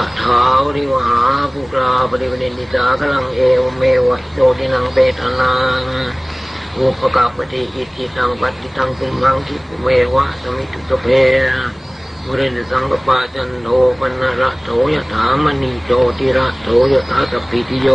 ะถาวริวหาภูกราปฏิปเนนิจากลังเอวเมวะโดตินังเปตนังอุปกาปฏิอิทิตังปฏิตังตุมังคิปเมวะสมิตุตเพบุเรนสังกปาจันโทปนระโสยถามณีโจติระโสยถาสัพพิติโย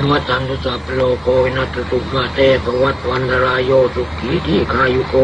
นวัตันตุสัพโลโกวินัสตุมาเตปวัตวันรายโยสุขีที่คายุโก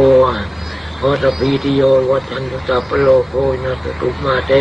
โอตปีติโยวัตันตุสัพโลโกวินัสตุมาเต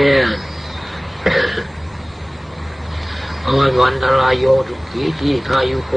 อวันวันตรายโยสุขีที่คายุโก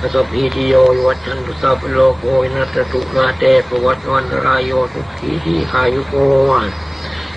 อตปีติโยวัตันตุสัพโลโกนัสตุมาเตปวัตวันรายโยสุขีที่คายุโก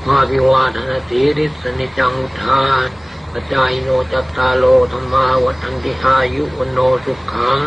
มาวิวาทนาสีริสนิจังุทานปัจจายโนจัตตาโลธรรมาวัฏันติอายุวันโนสุขัง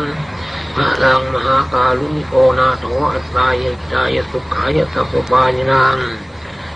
พระลังมหาการุณิโกนาโถอัตตายจายสุขายสัพพปานินา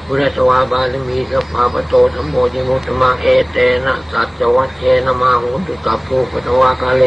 มบุรสวาบาลมีสัพพาปโตธรรมโมจิมุตมังเอเตนะสัจวัชเชนมาหุนตุกับภูปตวากาเล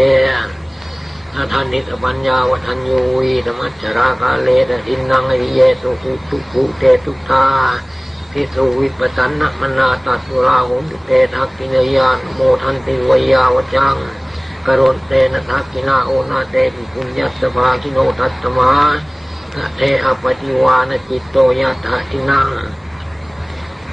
นาทันนิสปัญญาวัฒนยูวีธรรมจรากาเลตทินนังอริเยสุขุทุกุเตตุตาทิสุวิปสันนมนาตัสุราหุนตุเตทักกินยานโมทันติวยาวจังกรณเตนะทักกินาโอนาเตปิปุญญสภาคิโนทัตตมาเทอปฏิวานจิตโตยะถาทินัง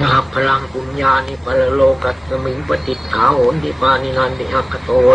มหาพลังปุญญานิปรโลกัสมิงปฏิขาโหนทิปานินันติหักโตเว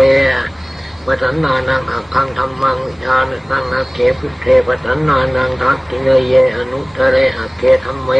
ปตันนานังอักขังธรรมังวิชาณตังอาเกพุทเทปตันนานังทักกิเนเยอนุตเรอาเกธรรมเม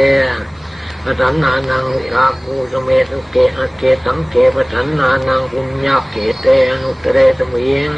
ปตันนานังวิราคูสเมตุเกอาเกตังเกปตันนานังปุญญาเกเตอนุตเรสมิง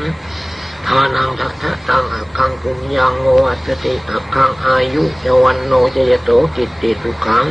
ทานังทัตตังอักขังปุญญังโงอัตติอักขังอายุเจวันโนเจยโตกิตติทุขัง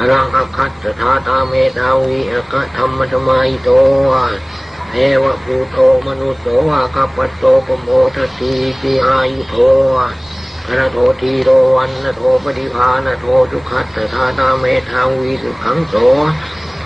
อรังอักขัตถาตาเมตาวีอักธรรมธรรมายโตเทวภูโตมนุโสวากัปโตปโมทตีติอายุโทพระโททีโรวันนโทปฏิภาณโททุขัตตถานาเมทาวีสุขังโส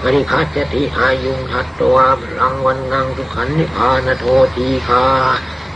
ปริคัจจติอายุงทัตตัวพลังวันนังทุขันนิพานโททีคา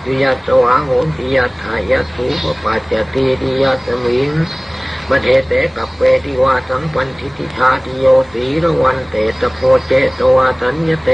ยุยัตสวางโหนติยัตถายัตถุปปัจจติติยัตสมิง ปเทเตกับเวทิวาสังปันทิติชาติโยสีระวันเตตโพเจตวาสัญญเต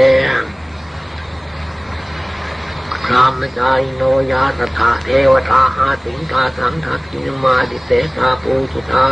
พรามจายโนยาตถาเทวตาอาสิงตาสังทักินมาดิเสตาปูจิตา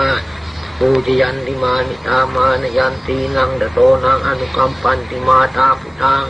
ปูจยันติมานิตามานยันตีนังดโตนังอนุกรรมปันติมาตาพุทัง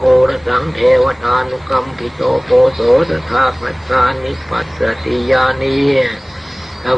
โอระสังเทวตานุกรรมปิโตโกโสตถาปัสสานิปัสสติยานี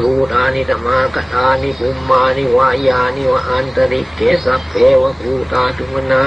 ภูตานิธรรมากตานิภูมานิวายานิวอันตริเกสัพเพวภูตาทุมนา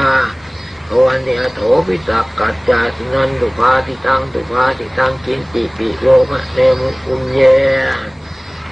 โวันเดียโถปิสักกัจจาสุนันตุภาติตังตุภาติตังกินติปิโลมะเนมุปุญเย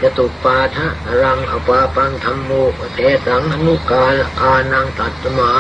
จตุปาทะรังอปาปังธรรมโมปเทสังอนุกาลอานังตัตมา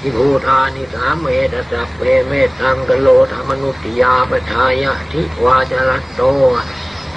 ทิภูตานิสามเมตสัพเพเมตังกโลธรรมนุติยาปชายะทิวาจรัตโต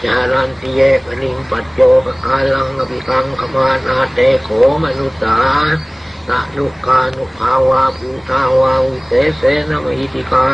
จารันติเยกลิงปัจโยปกาลังอภิกังขมานาเตโขมนุสาตะนุกานุภาวาภูตาวาวิเศเสนมหิติกา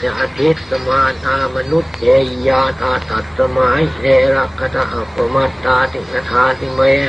จะอธิตสมานามนุษย์เจยาตาตัดสมัยเนรักตะอัปมัตตาติกทาติเมย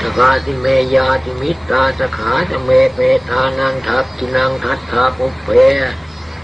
สกาติเมยาติมิตาสขาจะเมเปตานังทักกินังทัตถาปุเพ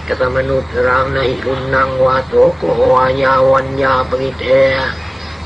กตมนุษย์รังในรุนังวาโตโกวายาวัญญาปริเท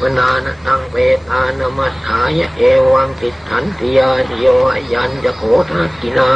วนานตังเปตานมัฏฐายเอวังติถันติยาโยยันจะโขทักกินา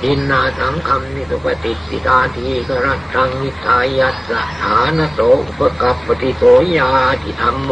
ทินนาสังคำนิสุปฏิสิตาทีกรัตังนิทายัสสานโตอุปกับปฏิโสยาทิธรรมโม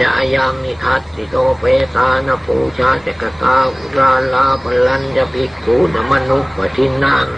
จะยังนิทัตติโตเปตานปูชาจกตาอุราลาพลันจะภิกขุนมนุปทินัง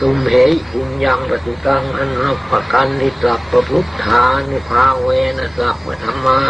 ตุมเหยปุญญังปฏิตังอันัปปกันนิสัพปพุทธานุภาเวนะสัพพธรรมา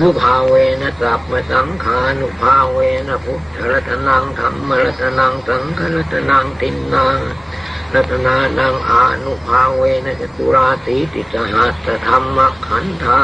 นุภาเวนะสัพพสังขานุภาเวนะพุทธรัตนังธรรมรัตนังสังฆรัตนังตินนังรัตนานังอานุภาเวนะจตุราสีติสหัสธรรมขันธา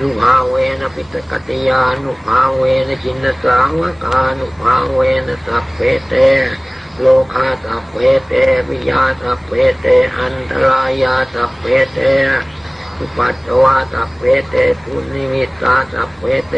นุภาเวนะปิตกติยานุภาเวนะจินสาวกานุภาเวนะสัพเพเต โลคาสัพเพเตวิยาสัพเพเตอันตรายาสัพเพเตสุปัสสวาสัพเพเตปุนิมิตาสัพเพเต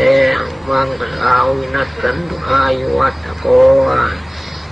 มังคลาวินัสสันตุอายุวัตโก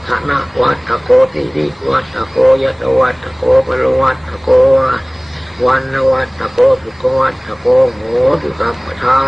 ธนะวัตโกติริวัตโกยตวัตโกปรวัตโกวันวัตโกสุขวัตโกโหตุสัพพทา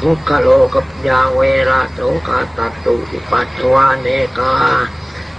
ทุกขโลกับยาเวราโสกาตัตตุสิปัตวาเนกา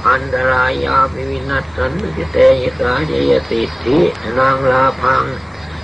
อันตรายาภิวินัสสันติเตยสาเยติทินางลาพัง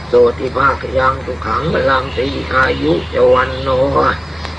โสติภาคยังทุขังลังสีอายุจวันโน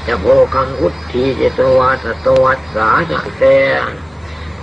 จะโภคังอุทธีเจตวัตตวัตสาจะเต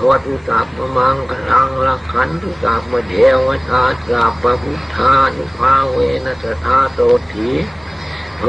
วัตุสัพพมังคลังลักขันตุสัพพเทวตาสัพพพุทธานุภาเวนัสธาโตถี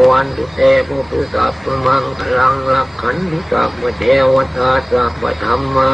วันตุเตปุตุสัพพมังคลังลักขันตุสัพพเทวตาสัพพธรรมา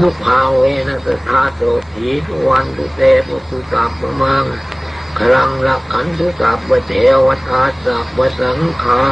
นุภาเวนัสธาโตถีวันตุเตปุตุสัพพมังคลังลักขันตุสัพพเทวตาสัพพสังฆา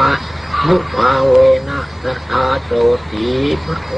นุภาเวนัสธาโตถี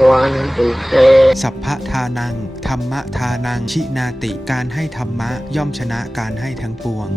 วันตุเต สัพพะทานัง ธรรมะทานังชินาติการให้ธรรมะย่อมชนะการให้ทั้งปวง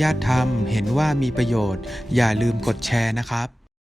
ญาติธรรมเห็นว่ามีประโยชน์ อย่าลืมกดแชร์นะครับ